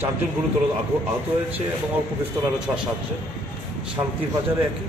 চারজন গুরুতর আহত হয়েছে এবং অল্প বিস্তর আরও ছয়, সাতজন। শান্তির বাজারে একই।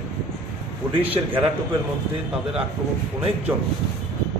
পুলিশের ঘেরাটোপের মধ্যে তাদের আক্রমণ অনেকজন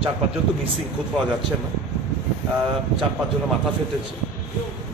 চার, পাঁচজন তো মিসিং খুঁজ পাওয়া যাচ্ছে না। চার, পাঁচজনের মাথা ফেটেছে।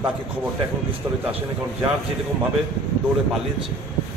বাকি খবরটা এখন বিস্তারিত আসেনি, কারণ যার যেরকমভাবে দৌড়ে পালিয়েছে।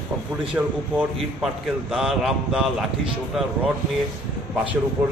কারণ পুলিশের উপর ইট, পাটকেল, দা, রামদা, লাঠি, সোটা, রড নিয়ে বাসের উপর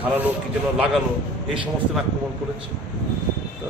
ধারালো কি যেন লাগানো, এই সমস্ত আক্রমণ করেছে। তো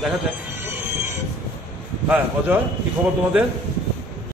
দেখা যায় হ্যাঁ অজয় কি খবর তোমাদের?